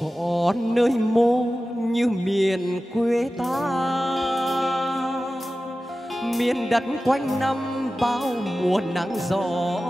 con nơi mô như miền quê ta. Miền đất quanh năm bao mùa nắng gió.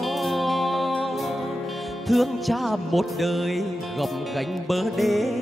Thương cha một đời gồng gánh bờ đê.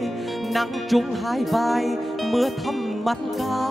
Nắng trúng hai vai, mưa thăm mắt ca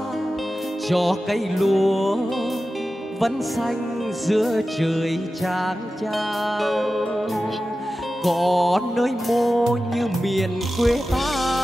cho cây lúa vẫn xanh giữa trời tráng trang. Có nơi mô như miền quê ta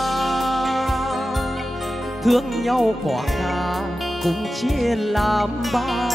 thương nhau quả cà cùng chia làm ba.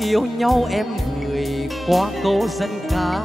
Yêu nhau em người qua câu dân ca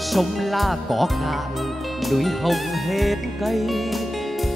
sông la có cạn, núi hồng hết cây.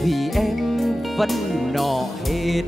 Vì em vẫn nọ hết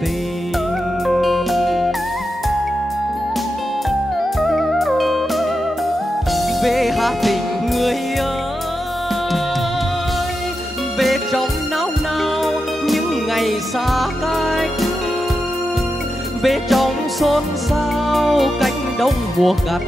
tình. Về Hà Tĩnh nao nao, những ngày xa cách. Về trong xôn xao, cánh đông mùa gặt.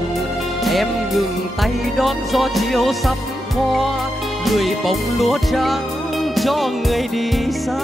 Em ngừng tay đón gió chiều sắp qua. Gửi bóng lúa trắng cho người đi xa.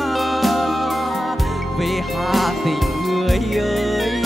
Về Hà tình người ơi,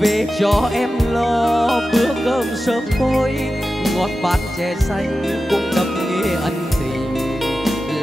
về cho em lo bữa cơm sớm tối. Ngọt bát chè xanh cũng đậm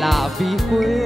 là vì quê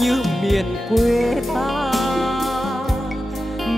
như miền quê ta.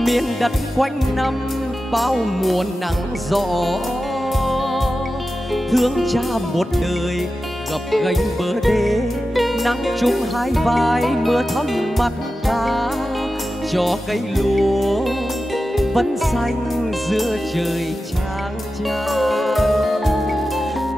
Miền đất quanh năm bao mùa nắng gió. Thương cha một đời, gập gánh bờ đê. Nắng chung hai vai, mưa thấm mặt ta. Cho cây lúa vẫn xanh giữa trời trang trang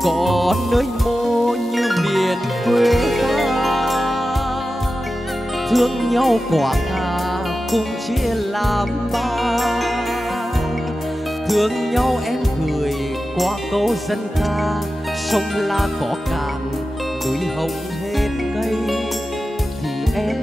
có nơi môi thương nhau quả cà cùng chia làm ba. Thương nhau em gửi qua câu dân ca, sông la có cạn, núi hồng hết cây, thì em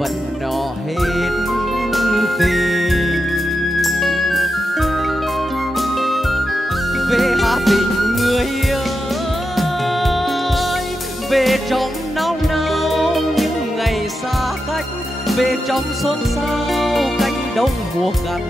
vẫn đỏ hết tình về trong xôn xao cánh đông mùa gặt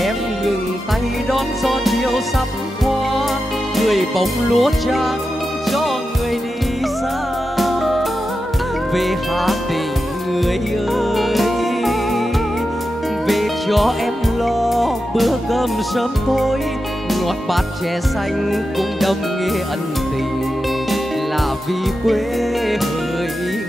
em ngừng tay đón gió chiều sắp qua. Người bóng lúa trắng cho người đi xa. Về Hà Tĩnh, người ơi. Về cho em lo bữa cơm sớm tối ngọt bát chè xanh cũng đâm nghe ân tình. Là vì quê hỡi người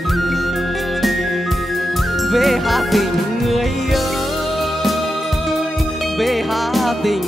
về Hà Tĩnh người ơi. Về Hà Tĩnh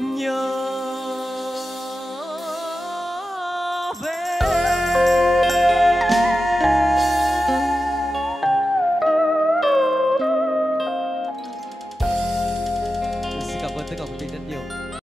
呀